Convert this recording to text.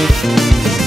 Música